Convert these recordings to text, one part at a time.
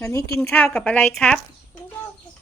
วันนี้กินข้าวกับอะไรครับกินข้าวกับ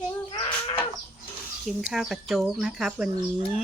กินข้าวกินข้าวกับโจ๊กนะครับ วันนี้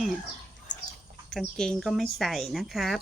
กางเกงก็ไม่ใส่นะครับ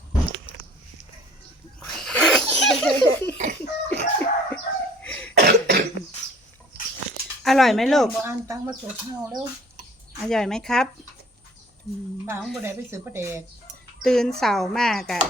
อร่อยไหมลูกบ่อ่านตังมาสดเฮาแล้วอร่อยไหมครับอืมบางบ่ได้ไปซื้อประเดกตื่นเสาร์มากอะ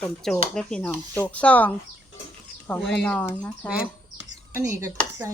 ต้มโจ๊กด้วยพี่น้อง โจ๊กซองของพนอนนะคะแบบ อันนี้ก็ใส่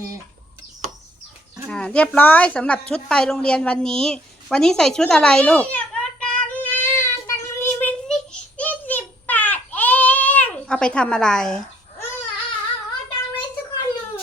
อ่าเรียบร้อยสำหรับชุดไปโรงเรียนวันนี้ วันนี้ใส่ชุดอะไรลูก อยากเอาตังค์นะตังค์มีเป็นที่ที่สิบบาทเองเอาไปทำอะไรเออเอาเอาเอาตังค์ไว้ซื้อขนม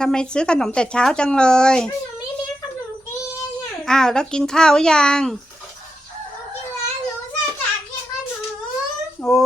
ทำไมซื้อขนมแต่เช้าจังเลยหนูไม่มีขนมกินอะอ้าวแล้วกินข้าวหรือยัง หนูกินแล้วหนูใส่จากแค่ขนมโอ้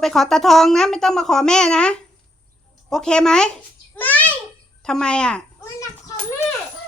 ไปขอตาทองนะ ไม่ต้องมาขอแม่นะ โอเคไหมไม่ ทำไมอะมันหนักของแม่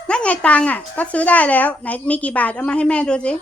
นั่นไงตังค์อะ ก็ซื้อได้แล้ว ไหนมีกี่บาท เอามาให้แม่ดูสิ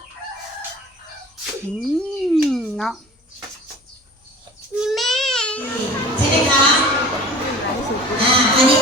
อืมเนาะแม่ใช่ไหมคะอ่าอันนี้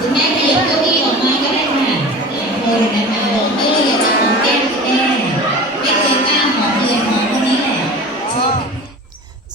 คุณแม่ขยับเก้าอี้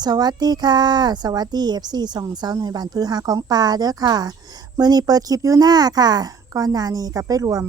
สวัสดีค่ะ สวัสดี FC สองสาวหน่วยบานพื้หาของปลาเด้อค่ะมื่อนี้เปิดคลิปอยู่หน้าค่ะก่อนหน้านี้ก็ไปรวม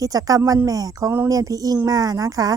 กิจกรรมวันแม่ของโรงเรียนพี่อิงมานะคะ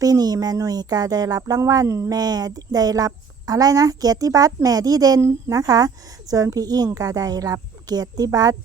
ปีนี้แม่หนุ่ยก็ได้รับรางวัลแม่ได้รับอะไรนะเกียรติบัตรแม่ดีเด่นนะคะ ส่วนพี่อิงก็ได้รับเกียรติบัตร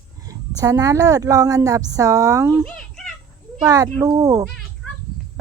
ชนะเลิศรองอันดับสองวาดรูป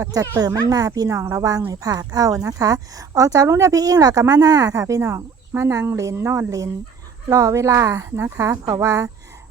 ปักจัดเปิดมันมาพี่น้องระวังหน่อยผากเอานะคะ ออกจากโรงเรียนพี่อิงแล้วก็มาหน้าค่ะ พี่น้องมานั่งเลนนอนเลนรอเวลานะคะ เพราะว่า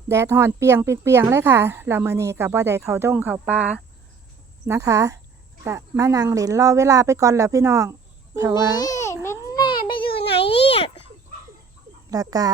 แดดหอนเปียงเปียงเลยค่ะแล้วมื้อนี้ก็บ่ได้เขาดงเขาป่านะคะก็มานั่งเลนรอเวลาไปก่อนแล้วพี่น้อง เพราะว่าแม่แม่ไปอยู่ไหนเนี่ยแล้วก็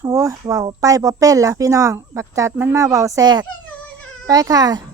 โอ้เว้าไปบ่เป็นแล้วพี่น้อง บักจัดมันมาเว้าแทรกไปค่ะ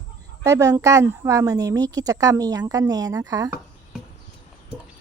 เบิ่งกันว่ามื้อนี้มีกิจกรรมอีหยังกันแหน่นะคะ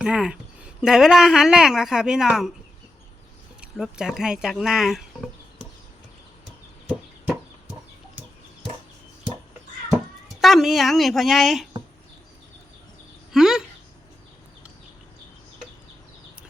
อ่าได้เวลาอาหารแรงแล้วค่ะพี่น้องรบจากให้จากหน้าตั้มอีหยังนี่พ่อใหญ่หืม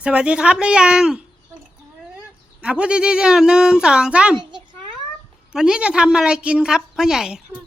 สวัสดีครับหรือยังสวัสดีครับอะพูดดีๆหนึ่งสองสามสวัสดีครับวันนี้จะทำอะไรกินครับพ่อใหญ่ ทำปลาท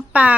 ำปลา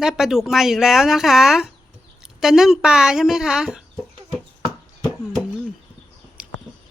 ได้ปลาดุกมาอีกแล้วนะคะ จะนึ่งปลาใช่ไหมคะอม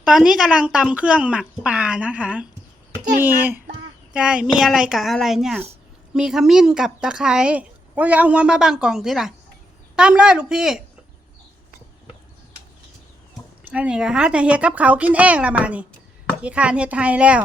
ตอนนี้กำลังตำเครื่องหมักปลานะคะ มีใช่มีอะไรกับอะไรเนี่ย มีขมิ้นกับตะไคร้โอ้ยเอาหัวมาบางกล่องสิล่ะตามเลยลูกพี่อันนี้ก็ฮะแต่เฮ็ดกับเขากินเองละมานี่ขี้คานเฮ็ดไทยแล้ว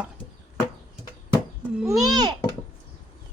นี่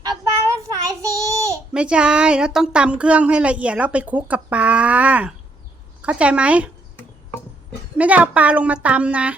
เอาปลามาใส่สิไม่ใช่แล้วต้องตำเครื่องให้ละเอียดแล้วไปคลุกกับปลา เข้าใจไหม ไม่ได้เอาปลาลงมาตำนะ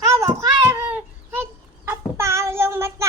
ข้าบอกข้าให้เอาปลาลงมาต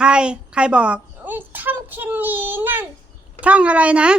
ใคร ใครบอกำท่องคิมนี้นั่นช่องอะไรนะ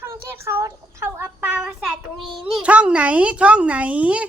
ท่องที่เขาเขาเอาปลามาใส่ตรงนี้นี่ช่องไหน ช่องไหน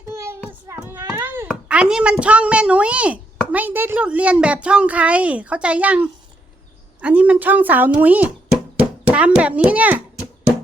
เงินสำนั้นอันนี้มันช่องแม่นุ้ยไม่ได้รุดเรียนแบบช่องใคร เข้าใจยัง อันนี้มันช่องสาวนุ้ยตำแบบนี้เนี่ย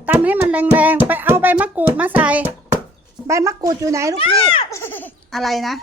ตำให้มันแรงๆ ไปเอาใบมะกรูดมาใส่ ใบมะกรูดอยู่ไหนลูกพี่ อะไรนะ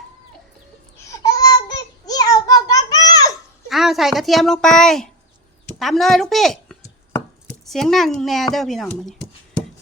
แล้วเราก็เดี่ยวกับก้าก้าอ้าวใส่กระเทียมลงไปตามเลยลูกพี่ เสียงนั่งแน่เด้อพี่น้องมือนี้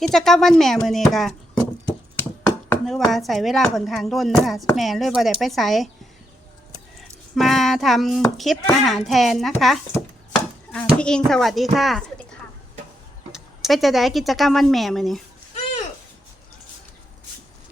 กิจกรรมวันแม่มือนี้ค่ะนึกว่าใส่เวลาค่อนข้างด้นนะคะแม่เลยบ่ได้ไปใส่มาทำคลิปอาหารแทนนะคะ อ่าพี่อิงสวัสดีค่ะ สวัสดีค่ะ เป็นจะได้กิจกรรมวันแม่มือนี้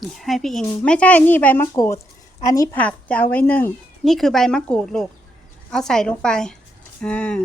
นี่ให้พี่อิง ไม่ใช่นี่ใบมะกรูด อันนี้ผักจะเอาไว้นึ่ง นี่คือใบมะกรูดลูก เอาใส่ลงไป อ่า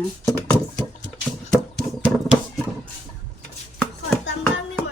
ขอตำบ้างได้ไหม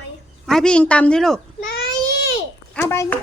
ให้พี่อิงตำที่ลูก ไม่เอาใบนี้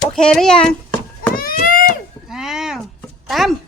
โอเคหรือยัง อ้าวตวี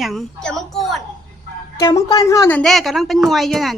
หย่างเดี๋ยวมังกรแก้วมังกรห่อนั่นแด้กำลังเป็นมวยอยู่นั่น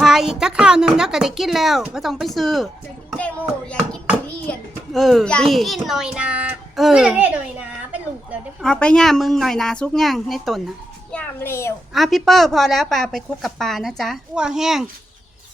พาอีกจักข้าวหนึงแล้วก็ได้กินแล้วก็ต้องไปซื้อ อยากกินแตงโมอยากกินทุเรียน เอออยากดี กินหน่อยนาเออ ไม่ได้หน่อยนาเป็นลูกแล้วได้เอาไปย่ามึงหน่อยนาซุกย่างในต้นน่ะยามเร็วอะพี่เปอร์พอแล้วปลาไปคลุกกับปลานะจ๊ะอ้วแห้ง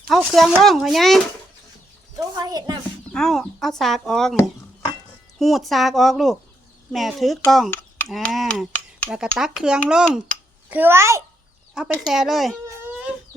เอาเครื่องร่องพ่อใหญ่ลูกเขาเห็ดนเอาเอาสากออกนี่หูดสากออกลูก แม่ถือกล้องอ่า แล้วก็ตักเครื่องลงำคือไว้ เอาไปแช่เลย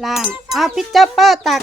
ล้างเอาพิเจอร์เปอร์ตัก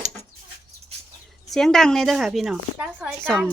เสียงดังเลยเด้อค่ะพี่น้องตั้งซอยสกัอนง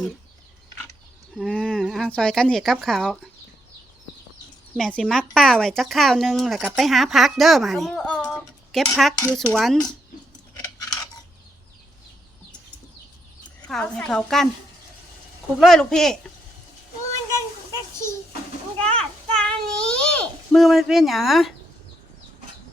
อ่าเอาซอยกันเห็ดกับเขาวแม่สิมักป้าไว้จักข้าวหนึงแล้วก็ไปหาพักเด้อมาเอานี่ มือออกเก็บพักอยู่สวนข้าวให้เขากันคลุกเลยลูกพี่ มันจะจะฉีมันจะตานี้ มือมันเป็นอย่างอะ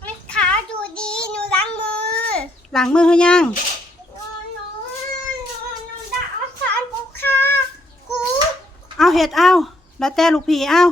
มันขาวดูดีหนูล้างมือหลังมือเขายังหนูหนูหนูหนูจะเอาสารกูค่ะกูเอาเห็ดเอาแล้วแต่ลูกพี่เอา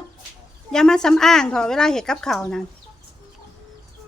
อย่ามาซ้ำอ้างเถอะเวลาเห็ดกับเขาวนะ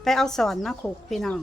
ไปเอาสอนมาขูกพี่น้อง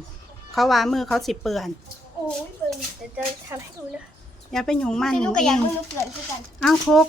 เขาว่ามือเขาสิเปื่อน โอ้ยเปิดเดี๋ยวจะทำให้ดูนะอย่าไปหยุ่งมันจะหดูยุ่งกับเอยังงมือเปลี่ยนคือกัน เอาคลุก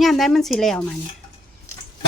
ย่ามได้มันสิแล้วมันเดี๋ย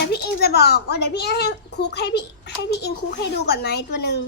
วพี่อิงจะบอกว่าเดี๋ยวพี่อิงให้คุกให้พี่ให้พี่อิงคุกให้ดูก่อนไหมตัวหนึ่ง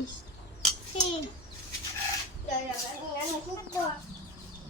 พี่เดี๋ยวเดี๋ยวแป๊บนึงนะหนูคุกตัว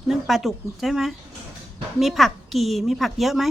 นึ่งปลาดุกใช่ไหมมีผักกี่มีผักเยอะไหม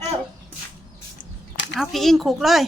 เออเอาพี่อิงคลุกเลย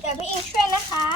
เดี๋ยวพี่อิงช่วยนะคะ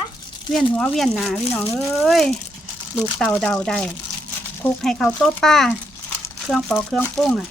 เวียนหัวเวียนหนาพี่น้องเอ้ยลูกเต่าเดาได้คลุกให้เขาโต๊ะป้า เครื่องปอกเครื่องปรุงอะ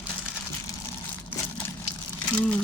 อืม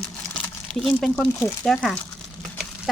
พี่อินเป็นคนขลุกเด้อค่ะ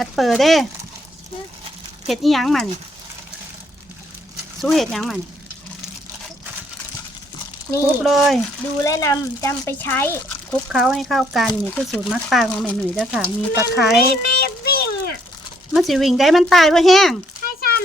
จัดเปิดเด้เห็ดอีหยังมันสู้เห็ดหยังมันนี่ คลุกเลยดูและนำจำไปใช้คลุกเขาให้เข้ากันนี่คือสูตรมักปลาของแม่หนุ่ยเด้อค่ะ มีตะไคร้ไม่วิ่งอะมันสิวิ่งได้มันตายเพราะแห้ง ให้ซ้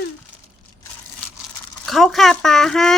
เขาฆ่าปลาให้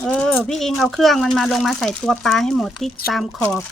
เออ พี่อิงเอาเครื่องมันมาลงมาใส่ตัวปลาให้หมดที่ตามขอบ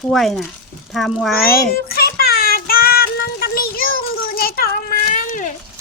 ถ้วยน่ะทำไว้ำ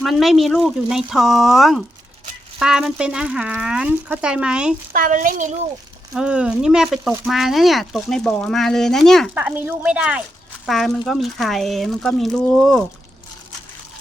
มันไม่มีลูกอยู่ในท้องปลา มันเป็นอาหาร เข้าใจไหม ปลา มันไม่มีลูก เออ นี่แม่ไปตกมานะเนี่ย ตกในบ่อมาเลยนะเนี่ย ปลา มีลูกไม่ได้ ปลา มันก็มีไข่ มันก็มีลูก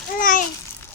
อะไร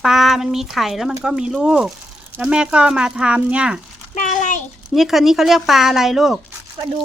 ปลา มันมีไข่แล้วมันก็มีลูก แล้วแม่ก็มาทำเนี่ย ปลาอะไร นี่คืนนี้เขาเรียกปลาอะไรลูกมาดู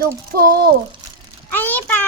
ดูปูอันนี้ปลา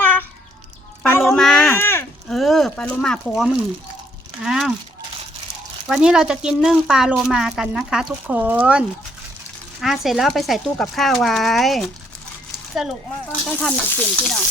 ปลา ปลาโลมา เออ ปลาโลมาพอมึง อ้าว วันนี้เราจะกินนึ่งปลาโลมากันนะคะทุกคน อ่าเสร็จแล้วไปใส่ตู้กับข้าวไว้ สนุกมาก ต้องต้องทำหนึ่งสิ่งที่หน่อย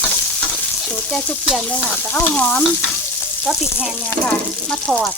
สูตรแก้ชุบเทียนด้วยค่ะจะเอาหอมก็พริกแห้งเนี่ยค่ะ มาถอด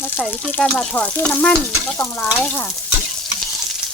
มาใส่วิธีการมาถอดที่น้ำมันก็ต้องร้ายค่ะ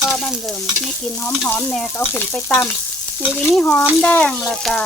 พอมันเริ่มมีกลิ่นหอมๆแน่ก็เอาขึ้นไปตำมีนี่หอมแดงแล้วก็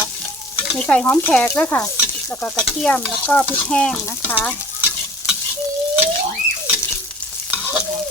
มีใส่หอมแขกด้วยค่ะ แล้วก็กระเทียมแล้วก็พริกแห้งนะคะ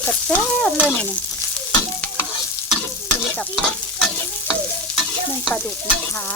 กระเทียมเลยเนี่ยกินกับนึ่งปลาดุกนะคะ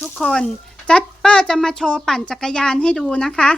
ทุกคนจัดเปอร์จะมาโชว์ปั่นจักรยานให้ดูนะคะ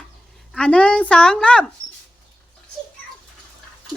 อะหนึ่งสองเริ่ม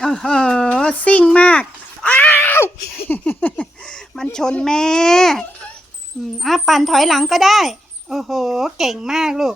โอ้โหซิ่งมาก มันชนแม่ อืมอะปั่นถอยหลังก็ได้ โอ้โห เก่งมากลูก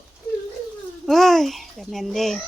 เฮ้ยเดี๋ยวแมนเดย์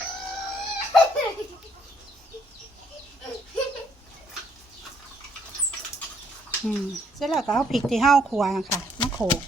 อืมเสร็จแล้วก็เอาพริกที่ห้าครัวนะคะมาโขลก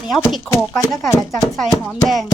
นี่เอาพริกโขกกันแล้วค่ะแล้วจังใส่หอมแดง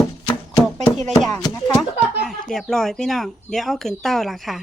โขกไปทีละอย่างนะคะอะเรียบร้อยพี่น้อง เดี๋ยวเอาขึ้นเต้าละค่ะ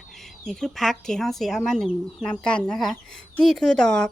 นี่คือพักที่ห้าสีเอามาหนึ่งนำกันนะคะ นี่คือดอก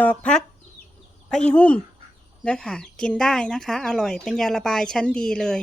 ดอกพักพะอีหุ่ม ด้วยค่ะ กินได้นะคะ อร่อยเป็นยาระบายชั้นดีเลย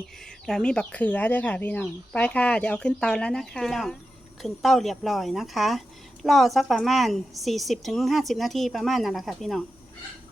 แล้วมีบักเขือด้วยค่ะพี่น้องไปค่ะ เดี๋ยวเอาขึ้นเตาแล้วนะคะพี่น้องขึ้นเต้าเรียบร้อยนะคะรอสักประมาณ 40ถึง50 นาทีประมาณนั่นแหละค่ะพี่น้อง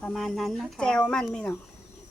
ประมาณนั้นนะคะแจวมันพี่น้อง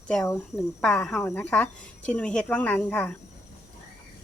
แจวหนึ่งปลาเฮานะคะชินวิเฮ็ดวังนั้นค่ะ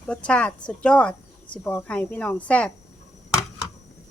รสชาติสุดยอดสิบอกให้พี่น้องแซ่บ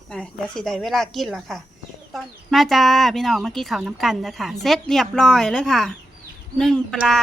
ไปเดี๋ยวสิได้เวลากินและค่ะ ตอนมาจ้าพี่น้องเมื่อกี้เขาวน้ำกันนะคะเสร็จเรียบร้อยเลยค่ะหนึ่งปลา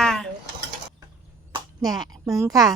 แหน่มึงค่ะ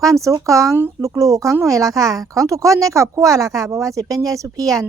ความสุขของลูกๆของหน่วยละค่ะ ของทุกคนในครอบครัวละค่ะเพราะว่าสิเป็นยายสุเพียน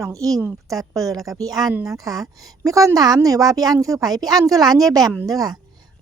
น้องอิงจัดเปิดแล้วก็พี่อั้นนะคะ มีคนถามหน่อยว่าพี่อั้นคือไผพี่อั้นคือหลานยายแบมเด้วยค่ะ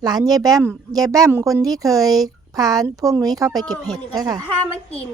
หลานยายแบมยายแบมคนที่เคยพาพวกนุ้ยเข้าไปเก็บเห็ดด้เด้วยค่ะถ้ามากิน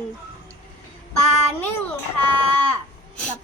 ปลานึ่งค่ะกับ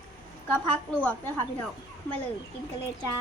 กระพักลวกด้วยค่ะพี่น้องมาเลยกินกันเลยจ้า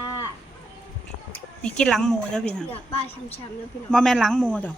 นี่กินหลังหมูเด้อพี่น้องเนื้อปลาช้ำๆด้วยพี่น้องบ่แม่นหลังหมูดอก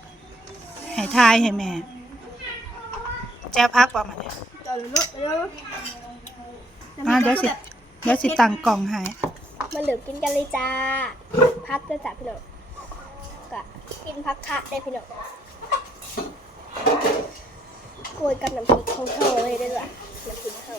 ให้ทายให้แม่แจ้พักบ่มาเนี่ยจอนลุกแล้วอ่าเดี๋ยวสิเดี๋ยวสิตั้งกล่องให้มาเหลือกินกันเลยจ้า พักด้วยจ้าพี่น้องกะกินพักคะได้พี่น้องโกยกับน้ำพริกของเธอเลยได้ด้วยน้ำพริกเธอ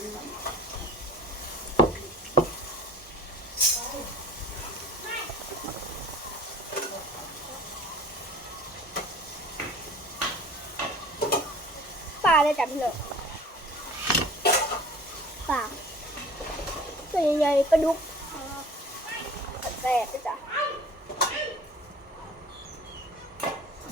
ปลาได้จ้ะพี่น้องปลาตัวใหญ่ๆปลาดุกแซ่บด้วยจ้ะ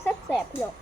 แซ่บๆพี่น้อง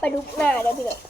ปลาดุกหน้าเด้อพี่น้อง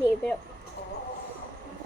นี่พี่น้อง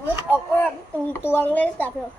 มุดออกมาตุงตวงๆเลย จ้ะพี่น้อง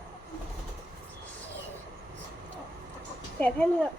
แผลให้พี่น้อง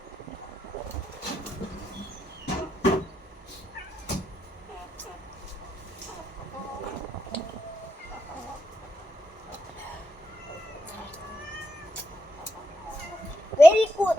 เวรี่กูด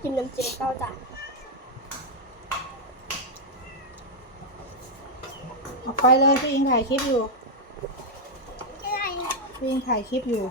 จิ้มน้ำจิ้มเข้าจ้ะ ออก ไปเลยพี่อิงถ่ายคลิปอยู่พี่อิงถ่ายคลิปอยู่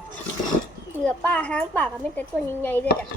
เหลือป้าห้างปากก็ไม่แต่ตัวยังไงเลยจ้ะ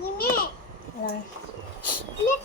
นี่แม่อะไรเล็ก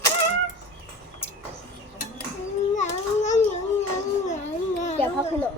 เดี๋ยวพักพี่หนุ่ม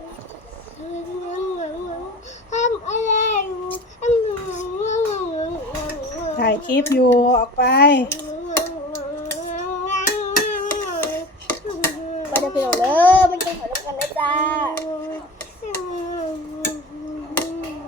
ทำอะไรถ่ายคลิปอยู่ออกไป ไปเดี๋ยว พี่หนุ่มเด้อมันกินขนมกันนะจ้า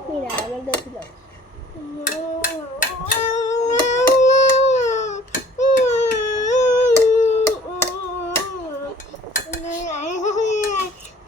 นี่นะมันเดินพี่หนุ่ม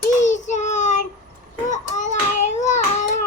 พี่จอนว่าอะไรว่าอะไร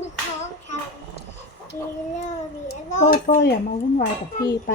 มีของทำมีเล่องมีเรื่โป้โป้อย่ามาวุ่นวายกับพี่ไป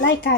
ไล่ไก่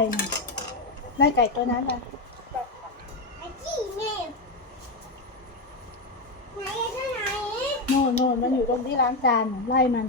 ไล่ไก่ตัวนั้นไป ไอ้จี้แม่ไหนเท่าไหร่ โน่นโน่นมันอยู่ตรงที่ล้างจานไล่มัน